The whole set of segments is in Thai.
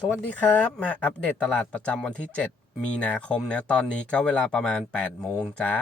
สวัสดีครับ มาอัปเดตตลาดประจำวันที่ 7 มีนาคมเนะตอนนี้ก็เวลาประมาณ 8 โมงจ้า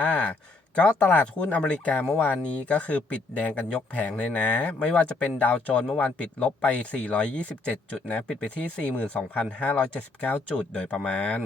ก็ตลาดหุ้นอเมริกาเมื่อวานนี้ก็คือปิดแดงกันยกแผงเลยนะ ไม่ว่าจะเป็นดาวโจนส์เมื่อวานปิดลบไป 427 จุดนะ ปิดไปที่ 42,579 จุดโดยประมาณ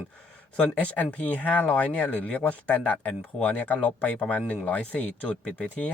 ส่วน H&P 500 เนี่ย หรือเรียกว่า Standard Poor เนี่ย ก็ลบไปประมาณ 104 จุด ปิดไปที่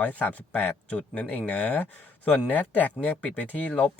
5,738 จุดนั่นเองเนะส่วน NASDAQ เนี่ย ปิดไปที่ลบ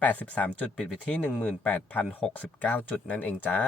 483 จุด ปิดไปที่ 18,069 จุดนั่นเองจ้า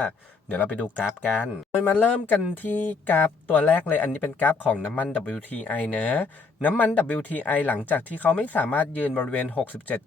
เดี๋ยวเราไปดูกราฟกัน โดยมาเริ่มกันที่กราฟตัวแรกเลย อันนี้เป็นกราฟของน้ำมัน WTI เนะน้ำมัน WTI หลังจากที่เขาไม่สามารถยืนบริเวณ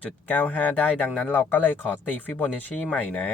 67.95 ได้ ดังนั้นเราก็เลยขอตีฟิโบนัชชีใหม่นะ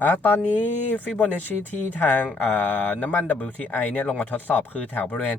อ่าตอนนี้ฟิโบนัชชีที่ทางอ่าน้ำมัน WTI เนี่ยลงมาทดสอบคือแถวบริเวณ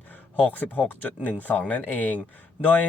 66.12 นั่นเอง โดย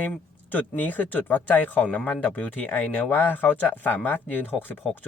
จุดนี้คือจุดวัดใจของน้ำมัน WTI เนะว่าเขาจะสามารถยืน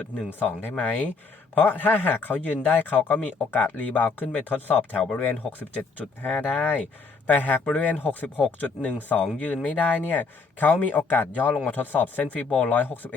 66.12 ได้ไหม เพราะถ้าหากเขายืนได้เขาก็มีโอกาสรีบาวขึ้นไปทดสอบแถวบริเวณ 67.5 ได้ แต่หากบริเวณ 66.12 ยืนไม่ได้เนี่ยเขามีโอกาสย่อลงมาทดสอบเส้นฟิโบ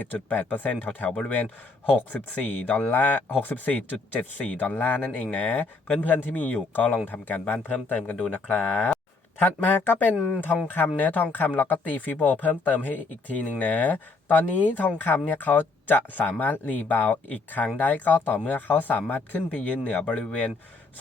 161.8%แถวแถวบริเวณ 64 ดอลลาร์ 64.74 ดอลลาร์นั่นเองนะ เพื่อนๆที่มีอยู่ก็ลองทำการบ้านเพิ่มเติมกันดูนะครับ ถัดมาก็เป็นทองคำเนื้อทองคำเราก็ตีฟิโบเพิ่มเติมให้อีกทีหนึ่งนะ ตอนนี้ทองคำเนี่ยเขาจะสามารถรีบาวอีกครั้งได้ก็ต่อเมื่อเขาสามารถขึ้นไปยืนเหนือบริเวณ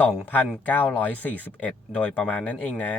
2,941 โดยประมาณนั้นเองนะ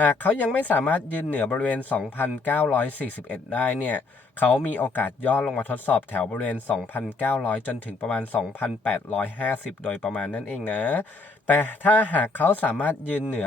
หากเขายังไม่สามารถยืนเหนือบริเวณ 2,941 ได้เนี่ย เขามีโอกาสย่อลงมาทดสอบแถวบริเวณ 2,900 จนถึงประมาณ 2,850 โดยประมาณนั้นเองนะ แต่ถ้าหากเขาสามารถยืนเหนือ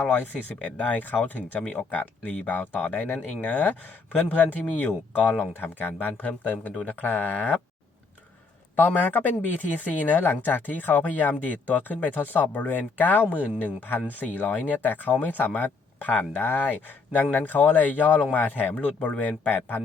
2,941 ได้เขาถึงจะมีโอกาสรีบาวต่อได้นั่นเองนะ เพื่อนๆที่มีอยู่ก็ลองทำการบ้านเพิ่มเติมกันดูนะครับครับ ต่อมาก็เป็น BTC นะหลังจากที่เขาพยายามดีดตัวขึ้นไปทดสอบบริเวณ 91,400 เนี่ย แต่เขาไม่สามารถผ่านได้ ดังนั้นเขาเลยย่อลงมาแถมหลุดบริเวณ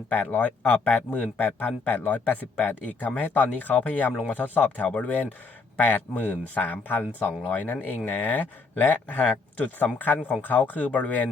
8,800เอ่อ88,888 อีกทำให้ตอนนี้เขาพยายามลงมาทดสอบแถวบริเวณ 83,200 นั่นเองนะ และหากจุดสำคัญของเขาคือบริเวณ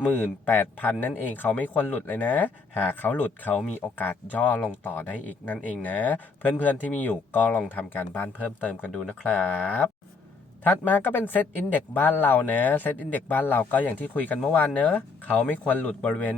78,000 นั่นเองเขาไม่ควรหลุดเลยนะ หากเขาหลุดเขามีโอกาสย่อลงต่อได้อีกนั่นเองนะ เพื่อนๆที่มีอยู่ก็ลองทำการบ้านเพิ่มเติมกันดูนะครับถัดมาก็เป็นเซตอินเด็กบ้านเรานะเซตอินเด็กบ้านเราก็อย่างที่คุยกันเมื่อวานเนอะเขาไม่ควรหลุดบริเวณ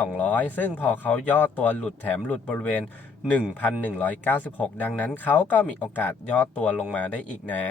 1,200 ซึ่งพอเขาย่อตัวหลุดแถมหลุดบริเวณ 1,196 ดังนั้นเขาก็มีโอกาสย่อตัวลงมาได้อีกนะ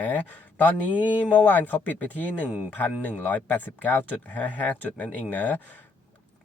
ตอนนี้เมื่อวานเขาปิดไปที่ 1,189.55จุดนั่นเองเนะ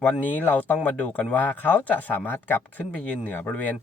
วันนี้เราต้องมาดูกันว่าเขาจะสามารถกลับขึ้นไปยืนเหนือบริเวณ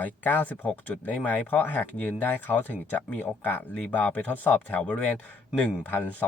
1,196 จุดได้ไหม เพราะหากยืนได้เขาถึงจะมีโอกาสรีบาวไปทดสอบแถวบริเวณ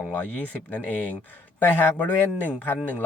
1,220 นั่นเอง แต่หากบริเวณ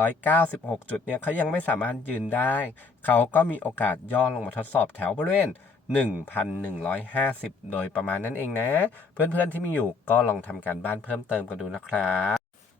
1,196 จุดเนี่ยเขายังไม่สามารถยืนได้ เขาก็มีโอกาสย่อลงมาทดสอบแถวบริเวณ 1,150 โดยประมาณนั้นเองนะ เพื่อนๆที่มีอยู่ก็ลองทำการบ้านเพิ่มเติมกันดูนะครับ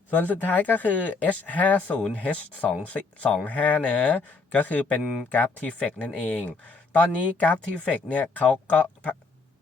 ส่วนสุดท้ายก็คือ H50 H225 เนอะก็คือเป็นกราฟ t f e c นั่นเอง ตอนนี้กราฟ t f e c เนี่ยเขาก็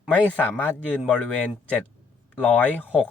ไม่สามารถยืนบริเวณ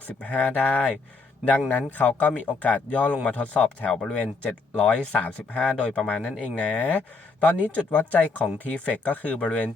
765 ได้ ดังนั้นเขาก็มีโอกาสย่อลงมาทดสอบแถวบริเวณ 735 โดยประมาณนั่นเองนะ ตอนนี้จุดวัดใจของ t f e c ก็คือบริเวณ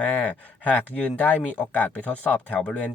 765 หากยืนได้มีโอกาสไปทดสอบแถวบริเวณ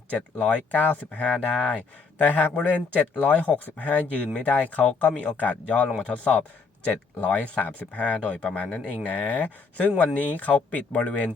795 ได้ แต่หากบริเวณ 765 ยืนไม่ได้เขาก็มีโอกาสย่อลงมาทดสอบ735 โดยประมาณนั้นเองนะ ซึ่งวันนี้เขาปิดบริเวณ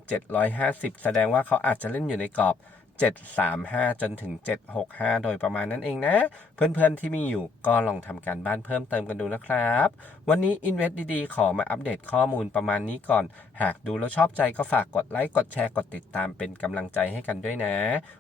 750 แสดงว่าเขาอาจจะเล่นอยู่ในกรอบ 735 จนถึง 765 โดยประมาณนั้นเองนะ เพื่อนๆที่มีอยู่ก็ลองทำการบ้านเพิ่มเติมกันดูนะครับ วันนี้ Invest ดีๆ ขอมาอัปเดตข้อมูลประมาณนี้ก่อน หากดูแล้วชอบใจก็ฝากกดไลค์ กดแชร์ กดติดตามเป็นกำลังใจให้กันด้วยนะ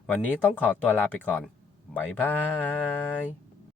วันนี้ต้องขอตัวลาไปก่อน บ๊ายบาย